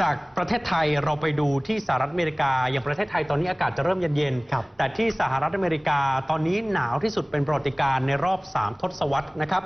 จากประเทศไทยเราไปดูที่สหรัฐอเมริกา อย่างประเทศไทยตอนนี้อากาศจะเริ่มเย็นครับๆแต่ที่สหรัฐอเมริกาตอนนี้หนาวที่สุดเป็นประวัติการณ์ในรอบ 3 ทศวรรษนะครับ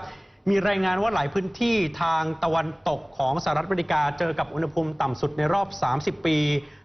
มีรายงานว่าหลายพื้นที่ทางตะวันตกของสหรัฐอเมริกาเจอกับอุณหภูมิต่ำสุดในรอบ 30 ปี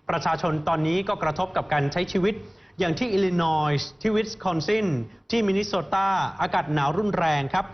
ประชาชนตอนนี้ก็กระทบกับการใช้ชีวิต อย่างที่อิลลินอยส์ที่วิสคอนซินที่มินนิโซตาอากาศหนาวรุนแรงครับ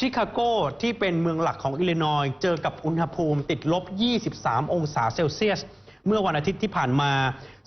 ชิคาโกที่เป็นเมืองหลักของอิลลินอยส์เจอกับอุณหภูมิติดลบ 23 องศาเซลเซียส เมื่อวันอาทิตย์ที่ผ่านมา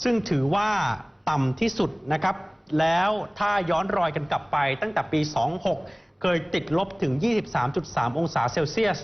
ซึ่งถือว่าต่ำที่สุดนะครับ แล้วถ้าย้อนรอยกันกลับไปตั้งแต่ปี 26 เคยติดลบถึง 23.3 องศาเซลเซียส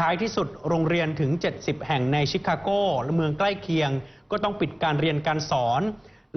ท้ายที่สุดโรงเรียนถึง 70 แห่งในชิคาโกและเมืองใกล้เคียง ก็ต้องปิดการเรียนการสอน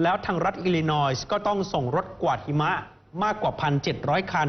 แล้วทางรัฐอิลลินอยส์ก็ต้องส่งรถกวาดหิมะ มากกว่า 1,700 คัน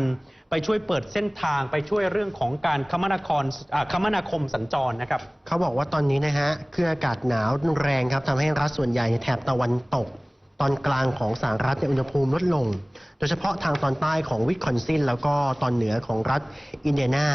ไปช่วยเปิดเส้นทางไปช่วยเรื่องของการคมนาคมคมนาคมสัญจรนะครับ เขาบอกว่าตอนนี้นะฮะคืออากาศหนาวแรงครับทำให้รัฐส่วนใหญ่ในแถบตะวันตก ตอนกลางของสหรัฐในยอุณหภูมิลดลง โดยเฉพาะทางตอนใต้ของวิสคอนซิน แล้วก็ตอนเหนือของรัฐอินเดียนา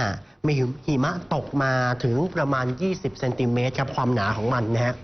มีหิมะตกมาถึงประมาณ 20 เซนติเมตรครับความหนาของมันนะฮะ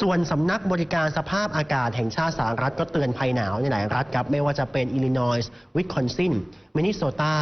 ส่วนสำนักบริการสภาพอากาศแห่งชาติสหรัฐก็เตือนภัยหนาวในหลายรัฐครับ ไม่ว่าจะเป็นอิลลินอยส์วิสคอนซินมินนิโซตา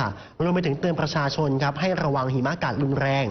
รวมไปถึงเตือนประชาชนครับให้ระวังหิมะกาศรุนแรง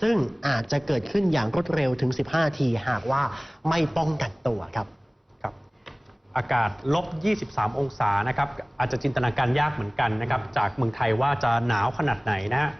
ซึ่งอาจจะเกิดขึ้นอย่างรวดเร็วถึง 15 ทีหากว่าไม่ป้องกันตัวครับ อากาศลบ 23 องศานะครับอาจจะจินตนาการยากเหมือนกันนะครับจากเมืองไทยว่าจะหนาวขนาดไหนนะฮะ